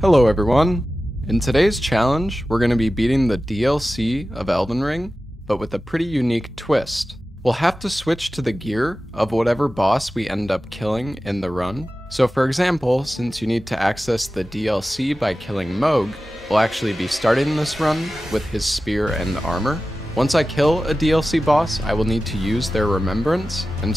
Hello everyone! In today's challenge, we're going to be beating the DLC of Elden Ring, but with a pretty unique twist. We'll have to switch to the gear of whatever boss we end up killing in the run. So for example, since you need to access the DLC by killing Mohg, we'll actually be starting this run with his spear and armor. Once I kill a DLC boss, I will need to use their remembrance and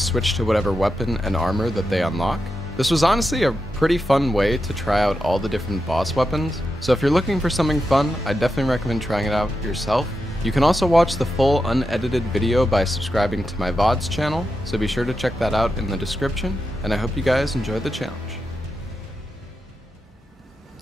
switch to whatever weapon and armor that they unlock. This was honestly a pretty fun way to try out all the different boss weapons, so if you're looking for something fun, I definitely recommend trying it out yourself. You can also watch the full unedited video by subscribing to my VODs channel, so be sure to check that out in the description, and I hope you guys enjoy the challenge.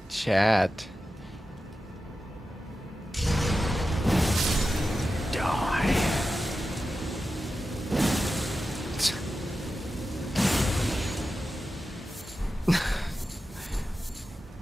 Chat.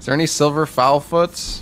There any silver foulfoots?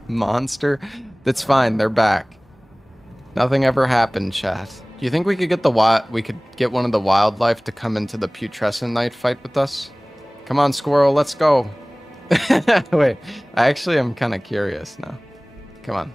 Monster? That's fine, they're back. Nothing ever happened, chat. Do you think we could get the wi we could get one of the wildlife to come into the Putrescent Knight fight with us? Come on, squirrel, let's go. Wait, I actually am kind of curious now. Come on.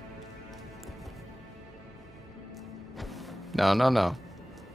No, no, no.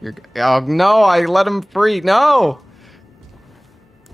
You're oh no, I let him free. No.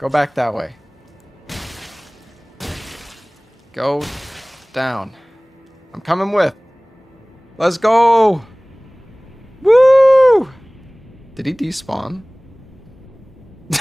Go back that way. Go down. I'm coming with. Let's go. Woo! Did he despawn?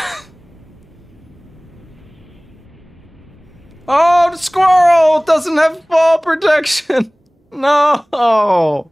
oh, the squirrel doesn't have fall protection. No.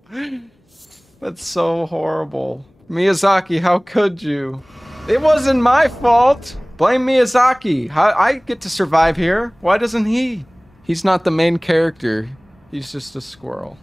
That's so horrible. Miyazaki, how could you? It wasn't my fault. Blame Miyazaki. How I get to survive here. Why doesn't he? He's not the main character. He's just a squirrel.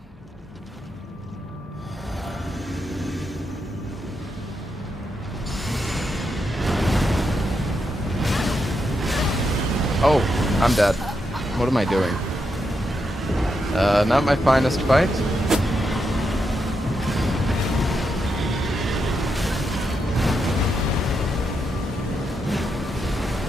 Oh, I'm dead. What am I doing? Uh, not my finest fight.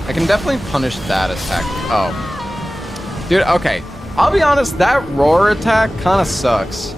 I can definitely punish that attack. Oh. Dude, okay. I'll be honest, that roar attack kind of sucks.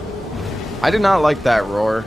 I do not like that roar.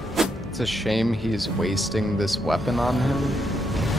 It's a shame he's wasting this weapon on him.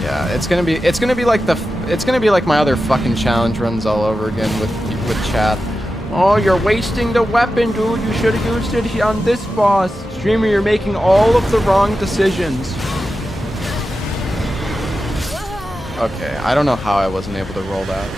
Yeah, it's gonna be it's gonna be like the it's gonna be like my other fucking challenge runs all over again with with chat. Oh, you're wasting the weapon, dude. You should have used it on this boss. Streamer, you're making all of the wrong decisions. Okay, I don't know how I wasn't able to roll that.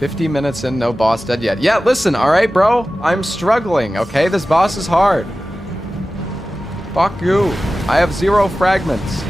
50 minutes in, no boss dead yet. Yeah, listen, alright, bro? I'm struggling, okay? This boss is hard. Fuck you. I have zero fragments.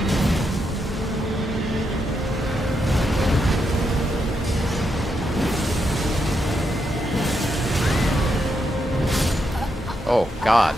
Oh, God.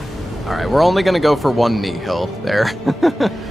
Alright, we're only gonna go for one Nihil there.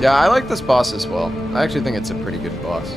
Yeah, I like this boss as well. I actually think it's a pretty good boss.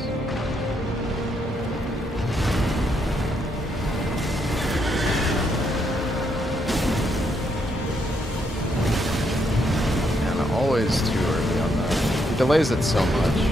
And always too early on that. He delays it so much.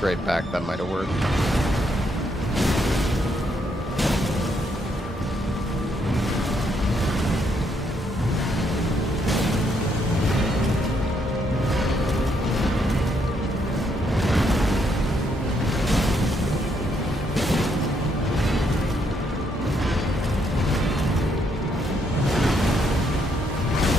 Straight back, that might have worked.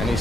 Any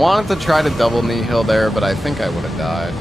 wanted to try to double Nihil there, but I think I would have died.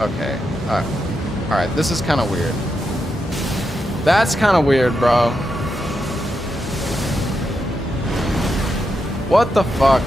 Okay. Uh, alright, this is kind of weird. That's kind of weird, bro. What the fuck?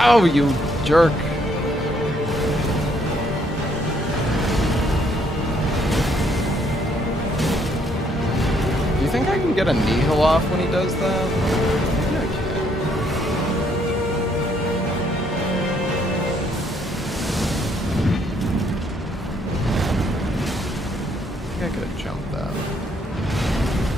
Ow, you jerk. Do you think I can get a Nihil off when he does that?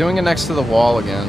Doing it next to the wall again.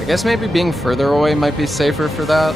I guess maybe being further away might be safer for that.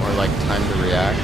Or like time to react.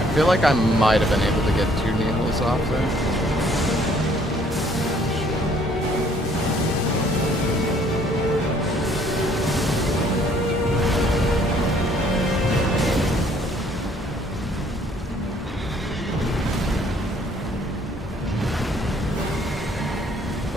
I feel like I might have been able to get two needles off there.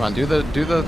On, do the do the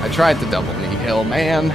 I tried to double Nihil, man.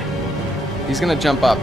He's gonna jump up.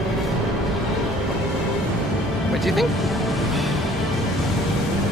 Wait, do you think?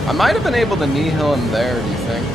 I might have been able to Nihil him there, do you think?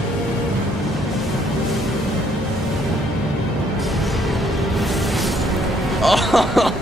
Oh,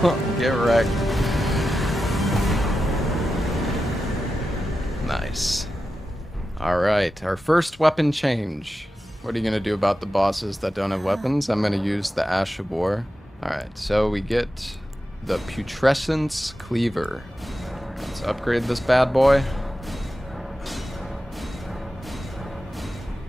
get wrecked. Nice. Alright, our first weapon change. What are you gonna do about the bosses that don't have weapons? I'm gonna use the Ash of War. Alright, so we get the Putrescence Cleaver. Let's upgrade this bad boy.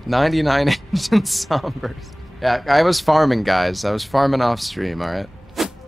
99 Ancient Sombers. Yeah, I was farming, guys. I was farming off stream, alright?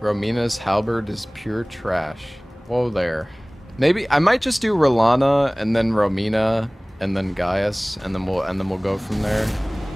Romina's halberd is pure trash. Whoa there. Maybe I might just do Rellana and then Romina and then Gaius and then we'll and then we'll go from there.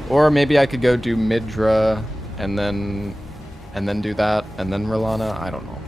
Or maybe I could go do Midra and then and then do that and then Rellana. I don't know.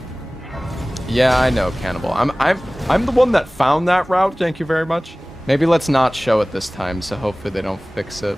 Yeah, I know, Cannibal. I'm I'm I'm the one that found that route. Thank you very much. Maybe let's not show it this time, so hopefully they don't fix it.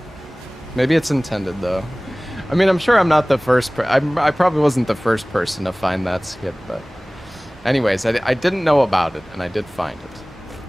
Maybe it's intended though. I mean, I'm sure I'm not the first. Per- I'm, I probably wasn't the first person to find that skip, but anyways, I, I didn't know about it, and I did find it.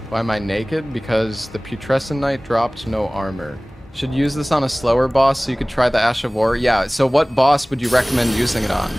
Why am I naked? Because the Putrescent Knight dropped no armor. Should use this on a slower boss so you could try the Ash of War. Yeah. So what boss would you recommend using it on?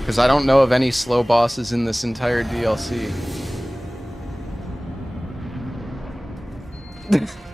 Because I don't know of any slow bosses in this entire DLC.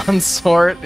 Consort.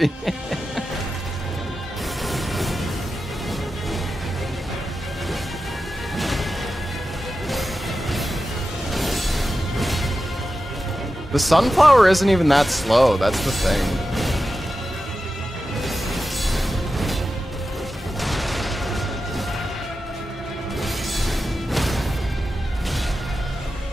the sunflower isn't even that slow. That's the thing.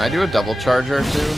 Can I do a double charger too?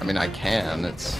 I mean, I can. It's.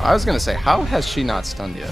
I was gonna say, how has she not stunned yet?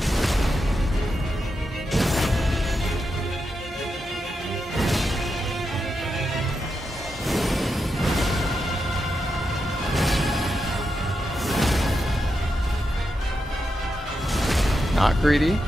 Not greedy.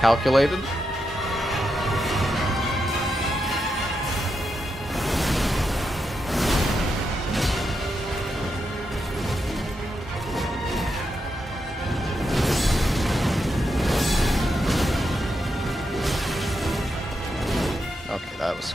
Calculated.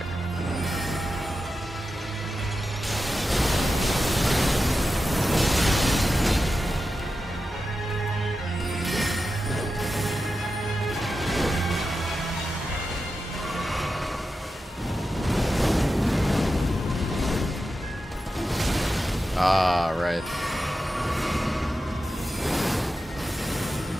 Okay,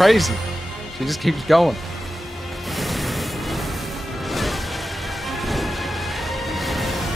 crazy. She just keeps going.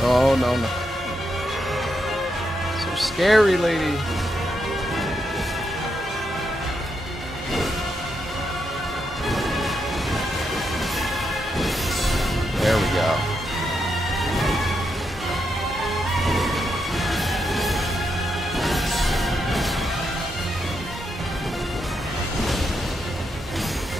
Oh, no, no. So scary, lady.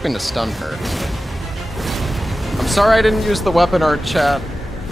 Hoping to stun her. I'm sorry I didn't use the weapon art chat.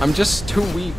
I'm just too weak.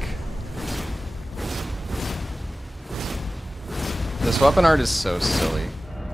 This weapon art is so silly.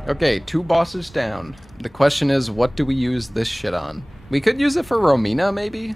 Okay, two bosses down. The question is, what do we use this shit on? We could use it for Romina, maybe?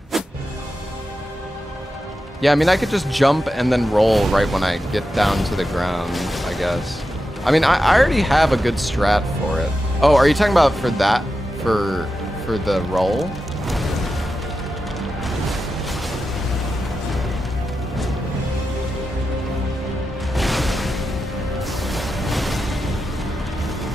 Yeah, I mean, I could just jump and then roll right when I get down to the ground, I guess. I mean, I, I already have a good strat for it. Oh, are you talking about for that? For, for the roll?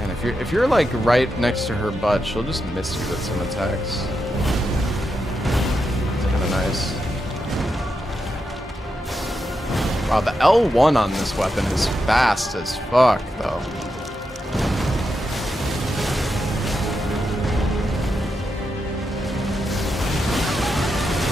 And if you're if you're like right next to her butt, she'll just miss you with some attacks. Wow, the L1 on this weapon is fast as fuck, though.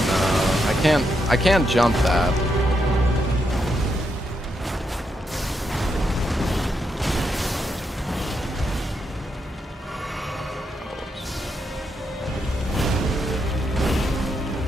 No, I can't. I can't jump that.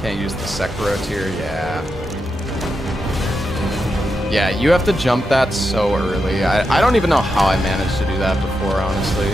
Can't use the Sekiro tier, yeah. Yeah, you have to jump that so early. I, I don't even know how I managed to do that before, honestly.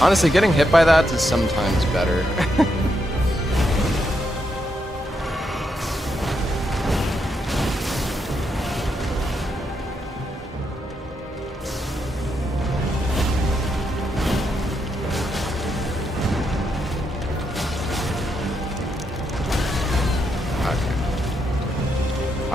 Honestly, getting hit by that is sometimes better.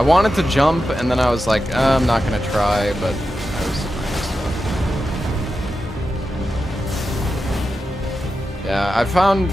wanted to jump, and then I was like, uh, I'm not gonna try, but I was. Yeah, I found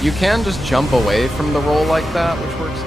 you can just jump away from the roll like that, which works.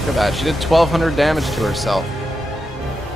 Look at that, she did 1,200 damage to herself.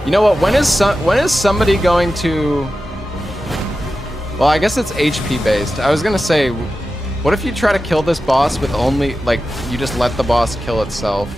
You know what? When is some, when is somebody going to? Well, I guess it's HP based. I was gonna say, what if you try to kill this boss with only, like, you just let the boss kill itself?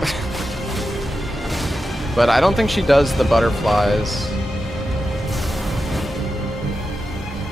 but I don't think she does the butterflies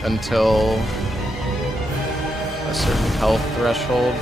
until a certain health threshold.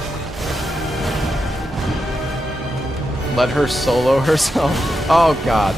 Let her solo herself. Oh god.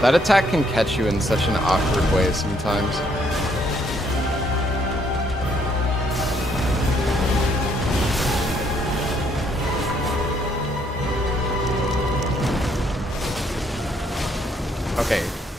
That attack can catch you in such an awkward way sometimes.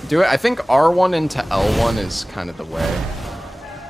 Do it. I think R1 into L1 is kind of the way.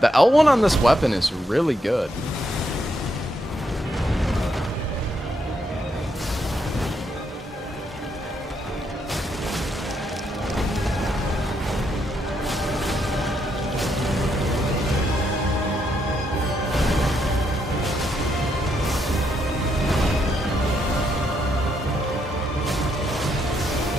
The L1 on this weapon is really good.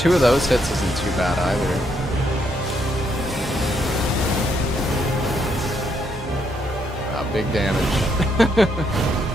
Two of those hits isn't too bad either. Ah, big damage.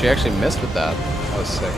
she actually missed with that. That was sick.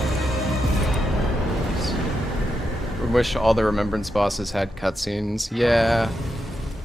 Wish all the Remembrance bosses had cutscenes. Yeah.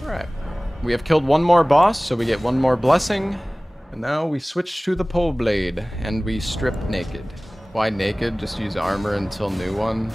Alright. We have killed one more boss, so we get one more blessing. And now we switch to the pole blade, and we strip naked. Why naked? Just use armor until new one?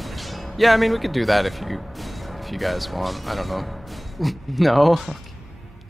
Yeah, I mean, we could do that if you if you guys want. I don't know. no?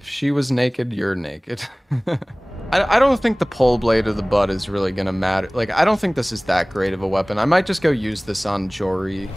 If she was naked, you're naked. I, I don't think the pole blade of the butt is really gonna matter. Like, I don't think this is that great of a weapon. I might just go use this on Jori.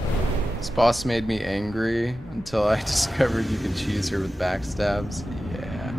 This boss made me angry until I discovered you can cheese her with backstabs. Yeah.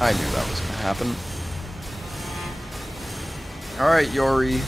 I knew that was gonna happen. Alright, Jori.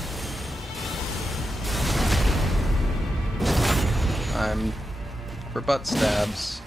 I'm for butt stabs.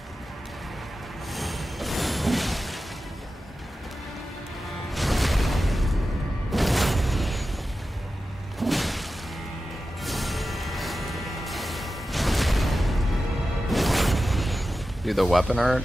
Do the weapon art.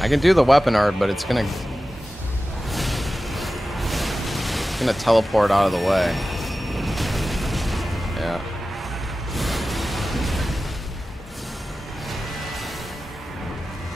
I can do the weapon art, but it's gonna... It's gonna teleport out of the way. Yeah.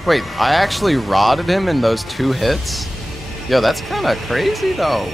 Wait, I actually rotted him in those two hits? Yo, that's kind of crazy, though.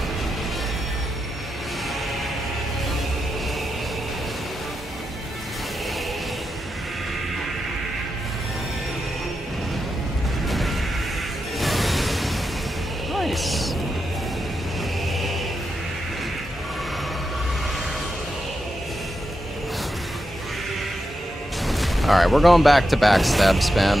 Alright, we're going back to backstab spam.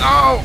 No!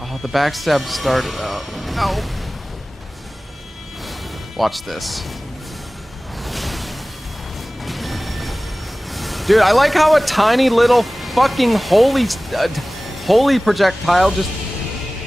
Oh, the backstab started. Watch this. Dude, I like how a tiny little fucking holy, uh, holy projectile just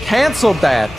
canceled that.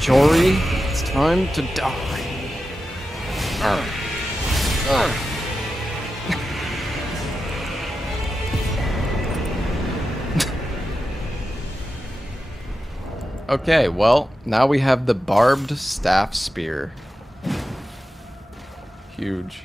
Jori, it's time to die. Okay, well, now we have the barbed staff spear. Huge.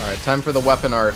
Alright, time for the weapon art.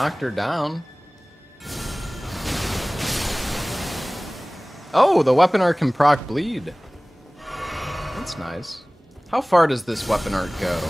Knocked her down. Oh, the weapon art can proc bleed. That's nice. How far does this weapon art go?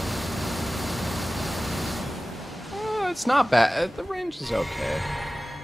Uh, it's not bad. The range is okay.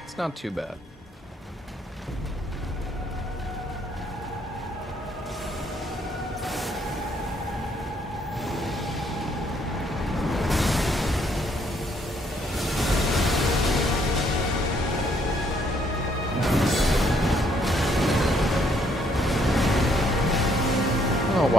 It's not too bad.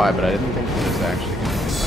Why, but I didn't think he was actually going to do that.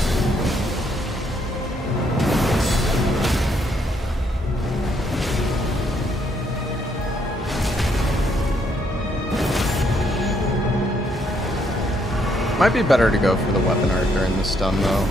Might be better to go for the weapon art during the stun, though.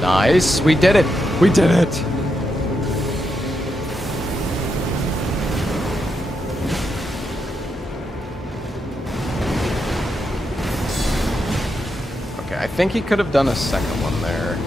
Nice, we did it! We did it! Think he could have done a second one there.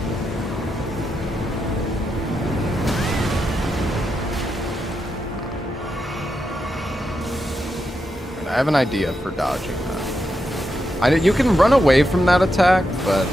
I have an idea for dodging that. I you can run away from that attack, but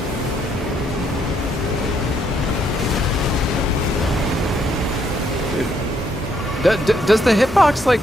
does the hitbox like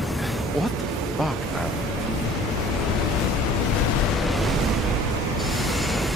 what the fuck, man?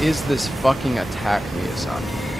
Is this fucking attack Miyazaki?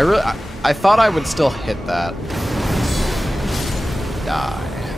I really, I, I thought I would still hit that. Die.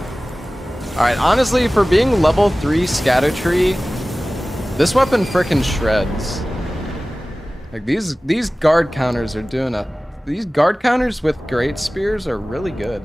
Alright, honestly, for being level 3 Scadutree, this weapon frickin' shreds. Like, these, these guard counters are doing a... These guard counters with great spears are really good.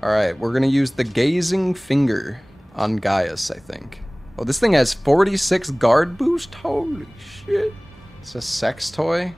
Alright, we're gonna use the Gazing Finger on Gaius, I think. Oh, this thing has 46 guard boost? Holy shit. It's a sex toy?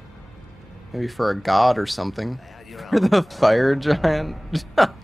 Maybe for a god or something. For the fire giant. God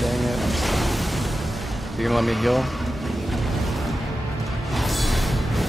dang it. You gonna let me heal?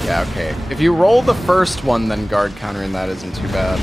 Yeah, okay. If you roll the first one, then guard countering that isn't too bad.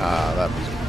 Ah, that was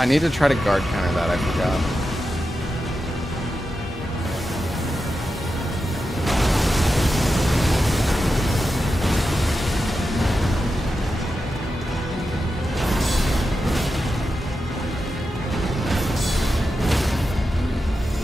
I need to try to guard counter that, I forgot.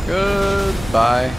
Goodbye.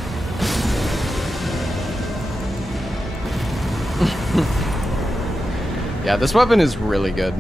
yeah, this weapon is really good.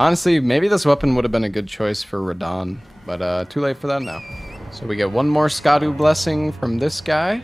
Honestly, maybe this weapon would have been a good choice for Radahn, but uh, too late for that now. So we get one more Scadu Blessing from this guy.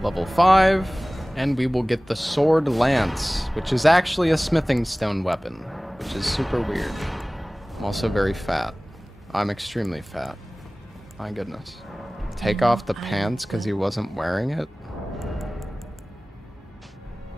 Level 5. And we will get the Sword Lance, which is actually a smithing stone weapon, which is super weird. I'm also very fat. I'm extremely fat. My goodness. Take off the pants because he wasn't wearing it?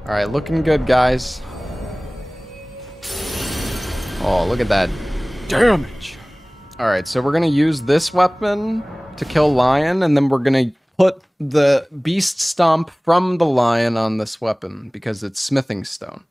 Alright, looking good, guys. Oh, look at that damage. All right, so we're going to use this weapon to kill Lion, and then we're going to put the Beast Stomp from the Lion on this weapon, because it's Smithing Stone.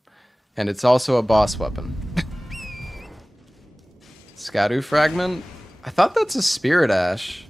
And it's also a boss weapon. Scadu Fragment? I thought that's a Spirit Ash.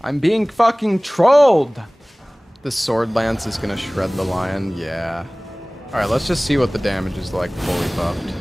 I'm being fucking trolled! The Sword Lance is gonna shred the Lion, yeah. Alright, let's just see what the damage is like fully buffed.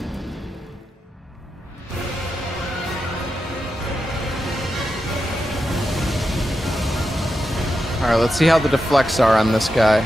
Alright, let's see how the deflects are on this guy.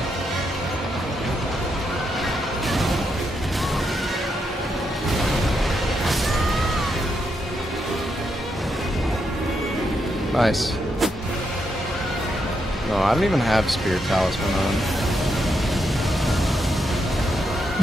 Nice. No, I don't even have Spirit Talisman on.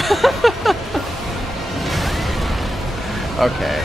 okay.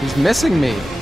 He's missing me.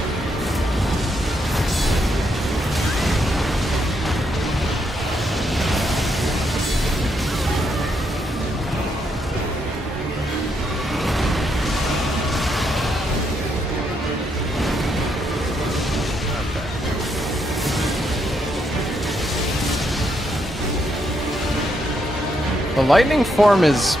The lightning form is... I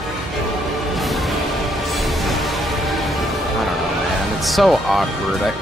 don't know, man. It's so awkward. I, I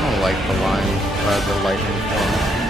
don't like the line, uh, the lightning form.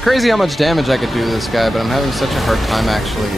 Crazy how much damage I could do to this guy, but I'm having such a hard time actually.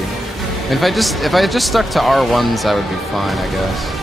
If I just if I just stuck to R1s, I would be fine, I guess.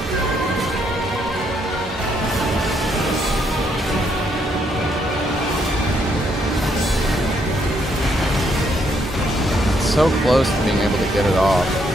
So close to being able to get it off.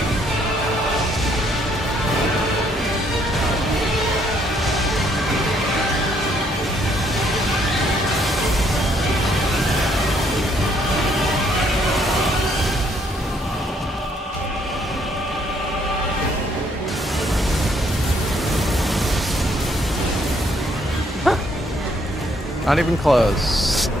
Not even close.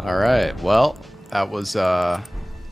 Alright, well, that was, uh...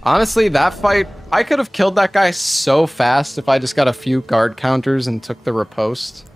Honestly, that fight, I could have killed that guy so fast if I just got a few guard counters and took the riposte.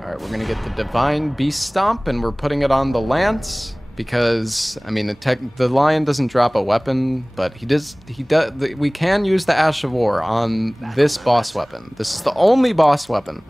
Alright, we're gonna get the Divine Beast Stomp, and we're putting it on the Lance. Because I mean the tech, the lion doesn't drop a weapon, but he does. He does. We can use the Ash of War on this boss weapon. This is the only boss weapon.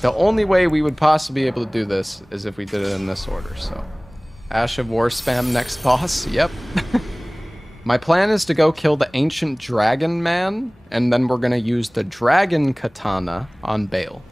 The only way we would possibly be able to do this is if we did it in this order. So, Ash of War spam next boss. Yep. My plan is to go kill the ancient dragon man, and then we're gonna use the dragon katana on Bayle.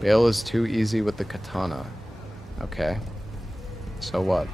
Bayle is too easy with the katana. Okay. So what?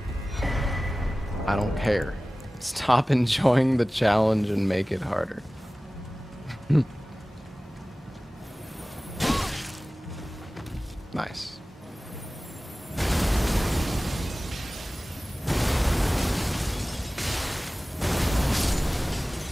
I don't care. Stop enjoying the challenge and make it harder. nice.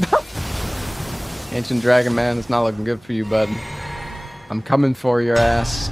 Ancient Dragon Man, it's not looking good for you, bud. I'm coming for your ass.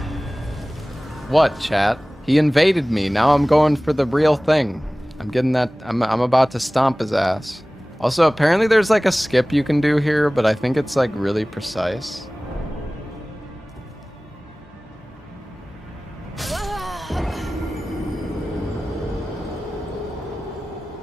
What, chat? He invaded me. Now I'm going for the real thing. I'm getting that. I'm, I'm about to stomp his ass. Also, apparently there's like a skip you can do here, but I think it's like really precise.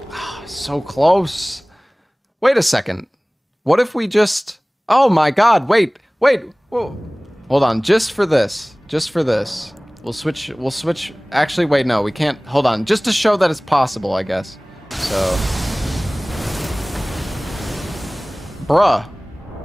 Ah, so close. Wait a second. What if we just... Oh my god, wait, wait, whoa. Hold on, just for this, just for this. We'll switch, we'll switch, actually wait, no, we can't, hold on, just to show that it's possible, I guess. So... Bruh.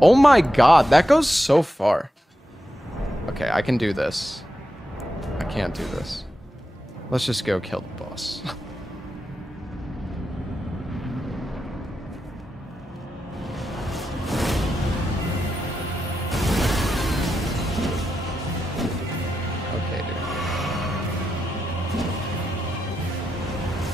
Oh my god, that goes so far. Okay, I can do this. I can't do this. Let's just go kill the boss.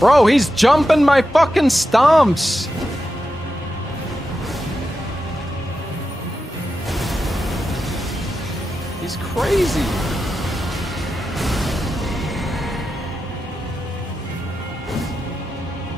Bro, he's jumping my fucking stomps. He's crazy.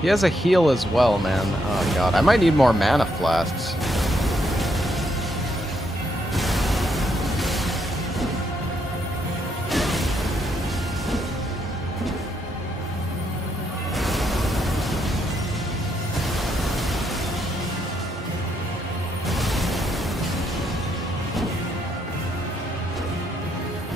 He has a heal as well, man. Oh god, I might need more mana flasks.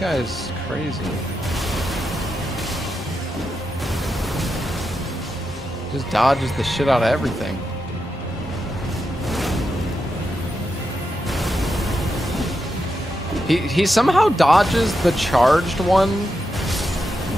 Guy's crazy. Just dodges the shit out of everything. He, he somehow dodges the charged one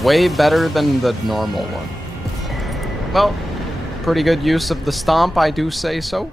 way better than the normal one. Well, pretty good use of the stomp, I do say so.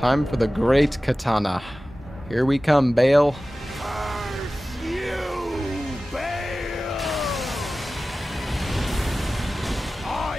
Time for the great katana. Here we come, Bayle.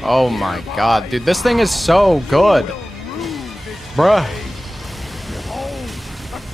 Oh my god, dude, this thing is so good. Bruh.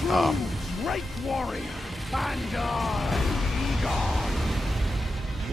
Oh.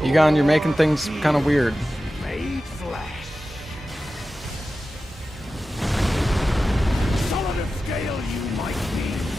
Igon, you're making things kind of weird.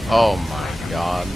Oh my god.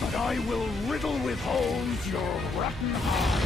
But I will riddle with holes your rotten heart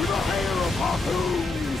with a hair of harpoons.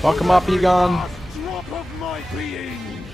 Fuck him up, Igon. Drop of my being.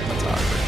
That's awkward.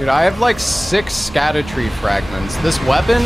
Dude, I have like six Scadutree fragments. This weapon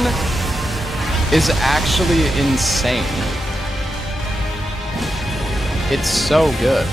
is actually insane. It's so good.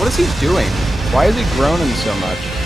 What is he doing? Why is he groaning so much?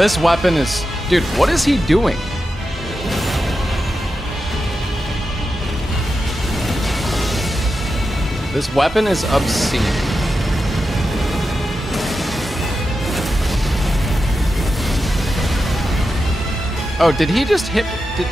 This weapon is... Dude, what is he doing? This weapon is obscene. Oh, did he just hit... Did...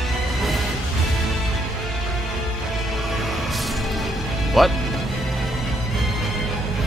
What?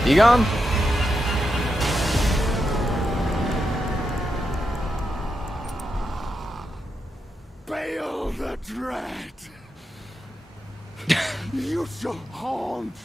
Igon?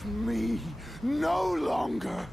Me no longer.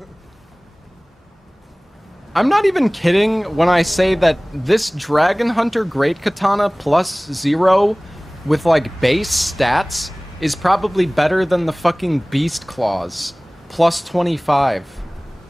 I'm not even kidding when I say that this Dragon Hunter Great Katana plus zero with like base stats is probably better than the fucking Beast Claws plus 25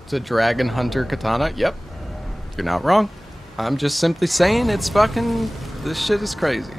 to Dragon Hunter Katana. Yep, you're not wrong. I'm just simply saying it's fucking. This shit is crazy.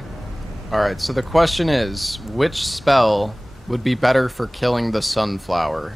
Alright, so the question is which spell would be better for killing the Sunflower?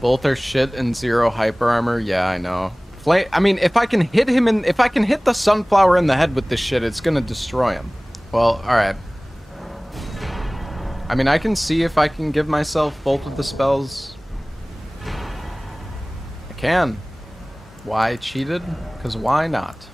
Both are shit and zero hyper armor. Yeah, I know. Flame. I mean, if I can hit him in, if I can hit the Sunflower in the head with this shit, it's gonna destroy him. Well, all right. I mean, I can see if I can give myself both of the spells. I can. Why cheated? Because why not?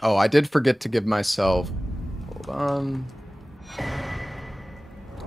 Oh, I did forget to give myself... Hold on.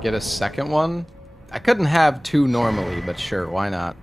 Get a second one? I couldn't have two normally, but sure, why not?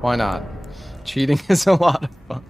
Why not? Cheating is a lot of fun.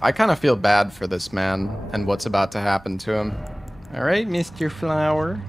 I kind of feel bad for this man and what's about to happen to him. Alright, Mr. Flower.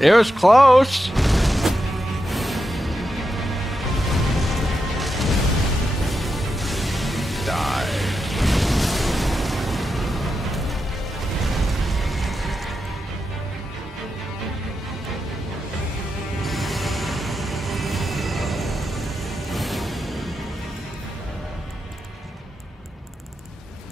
It was close.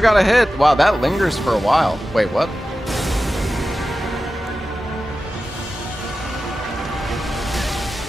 Got a hit. Wow, that lingers for a while. Wait, what?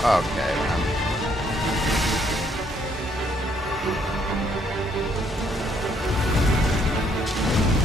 Okay, um. man.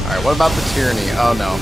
Alright, what about the tyranny? Oh, no.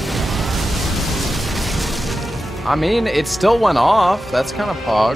I mean, it still went off. That's kind of pog.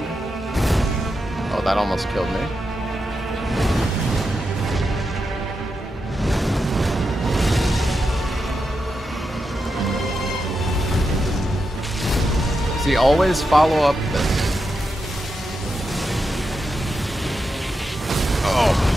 Oh, that almost killed me. He always follow up? Oh.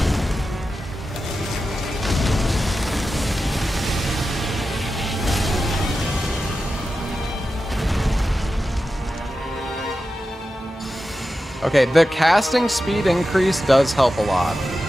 Okay, the casting speed increase does help a lot.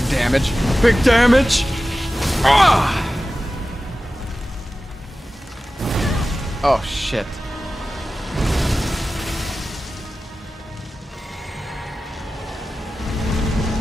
Big damage. Big damage! Ah! Oh, shit.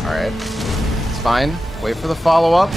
Alright. It's fine. Wait for the follow-up.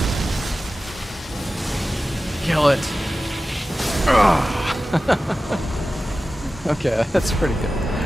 Kill it. Ugh. okay, that's pretty good.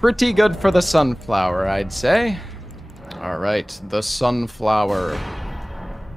Pretty good for the sunflower, I'd say. Alright, the sunflower.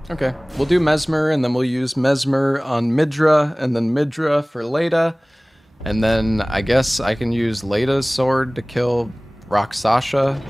Okay, we'll do Mesmer, and then we'll use Mesmer on Midra, and then Midra for Leda. And then I guess I can use Leda's sword to kill Rakshasa.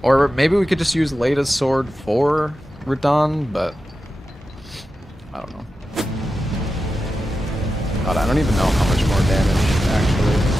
Or maybe we could just use Leda's sword for Radahn, but I don't know. God, I don't even know how much more damage, actually.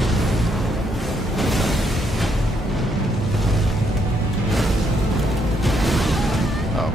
Oh.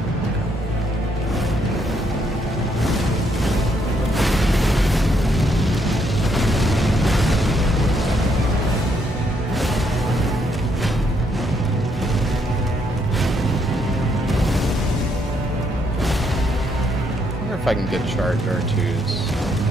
if I can get charge R2s.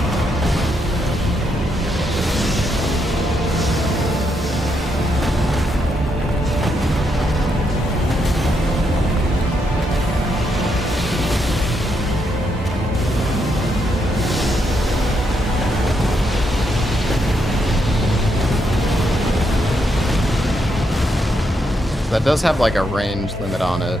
That does have like a range limit on it.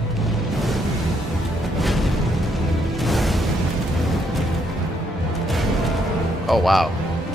Oh wow,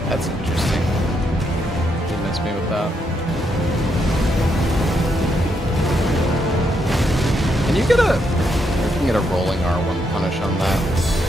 that's interesting. You missed me with that. Can you get a... You can get a rolling R1 punish on that.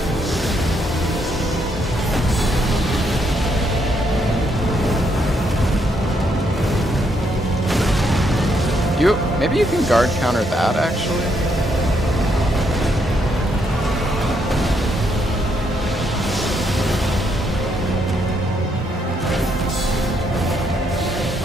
Maybe you can guard counter that actually.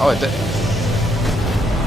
Oh, it did.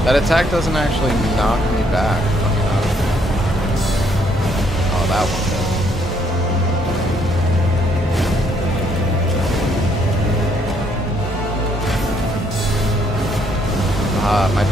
That attack doesn't actually knock me back.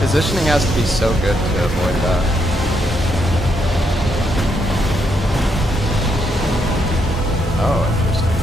Positioning has to be so good to avoid that. Oh, interesting.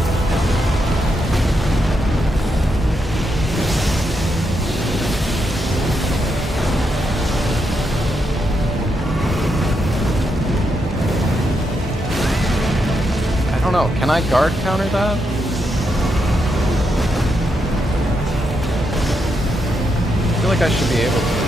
I don't know. Can I guard counter that? I feel like I should be able to.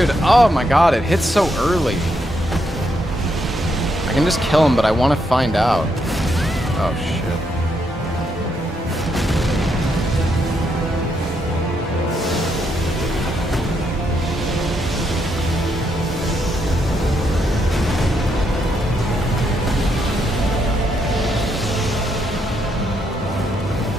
Dude, oh my god, it hits so early. I can just kill him, but I want to find out. Oh, shit.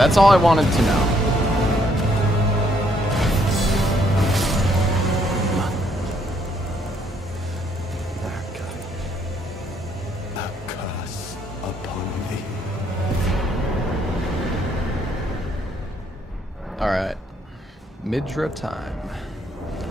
That's all I wanted to know. Alright. Midra time.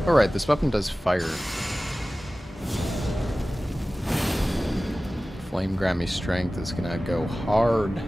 Alright, this weapon does fire. Flame Grant Me Strength is gonna go hard.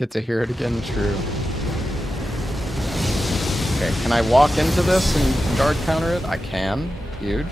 Get to hear it again, true. Okay, can I walk into this and guard counter it? I can. Huge.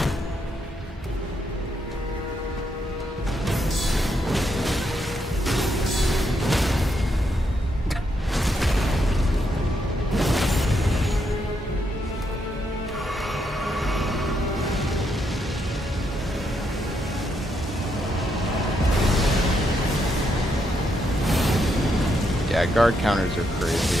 Yeah, guard counters are crazy.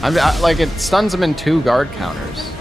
I'm I, like it stuns him in two guard counters.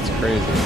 It's crazy.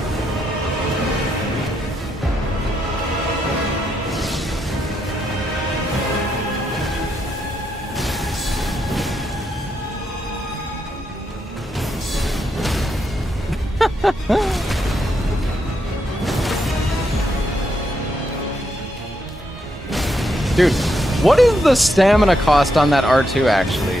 The stamina cost on that R2 actually?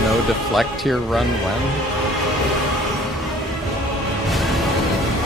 No deflect here run when?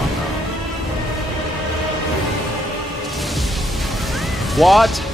Uh-huh. What?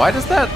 Why does that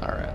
Alright.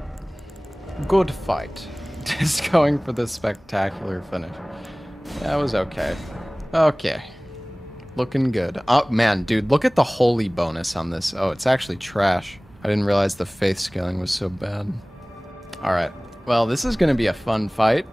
Good fight. Just going for the spectacular finish. That was okay. Okay. Looking good. Oh, man, dude, look at the holy bonus on this. Oh, it's actually trash. I didn't realize the faith scaling was so bad. Alright. Well, this is going to be a fun fight.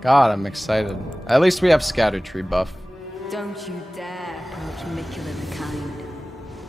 God, I'm excited. At least we have Scadutree buff. Don't you dare approach Miquella the Kind.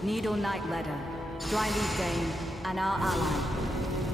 Needle Knight Leda, Dryleaf Dane, and our ally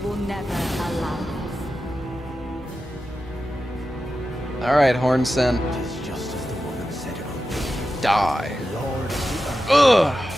will never allow this. Alright, Hornsent. Just as the woman said it would be. Die. Lord of the Ugh!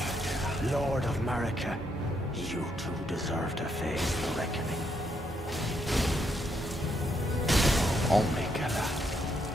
Lord of Marika, you two deserve to face Oh,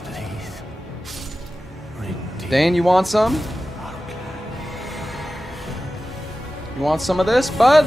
please. Redeem Dane, you want some? You want some of this, bud?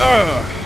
Ugh.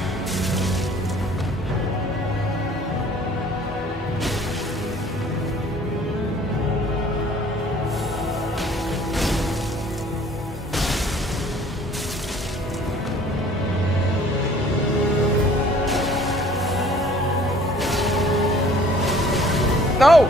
No!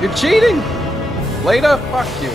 You're cheating! Leda, fuck you.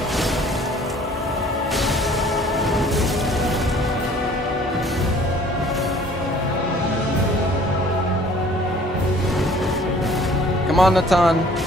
Come on, Natan.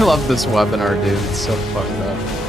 I love this webinar, dude. It's so fucked up.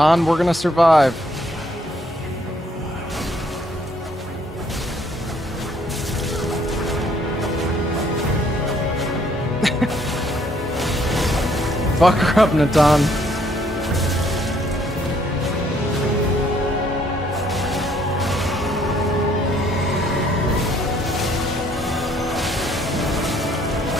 Natan, we're gonna survive. Fuck her up, Natan.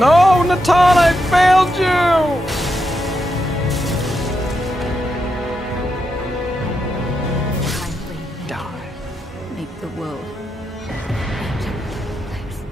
No, Natan, I failed you! Kindly die. Make the world a gentler place.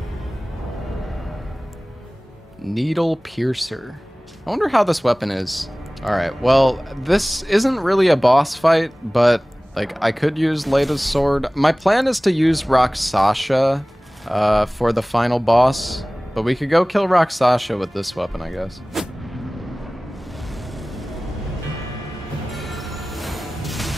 Needle Piercer. I wonder how this weapon is. Alright, well, this isn't really a boss fight, but, like, I could use Leda's sword. My plan is to use Rakshasa uh, for the final boss, but we could go kill Rakshasa with this weapon, I guess.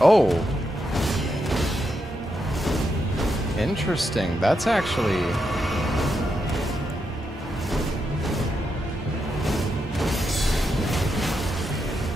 Oh. Interesting. That's actually...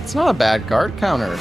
It's not a bad guard counter.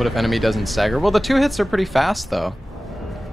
What if enemy doesn't stagger? Well, the two hits are pretty fast, though.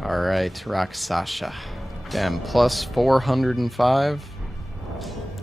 Alright, Rakshasa. Damn, plus 405.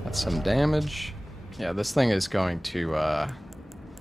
That's some damage. Yeah, this thing is going to, uh,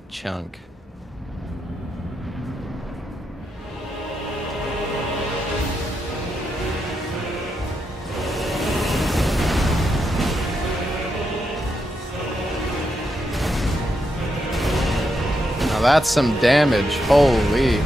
chunk. That's some damage. Holy.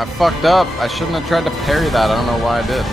I fucked up. I shouldn't have tried to parry that. I don't know why I did.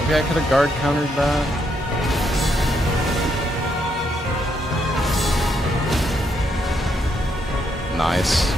Maybe I could have guard countered that. Nice.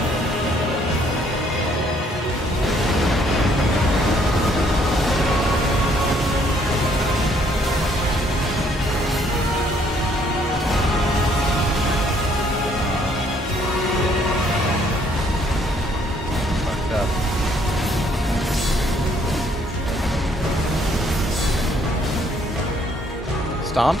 Stomp.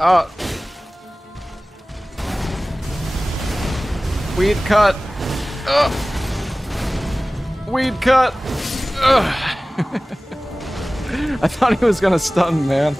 Oh. Weed cut. Ugh. Weed cut. I thought he was gonna stun, man.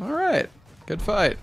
All right, good fight.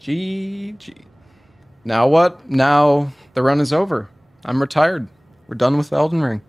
GG. Now what? Now the run is over. I'm retired. We're done with Elden Ring.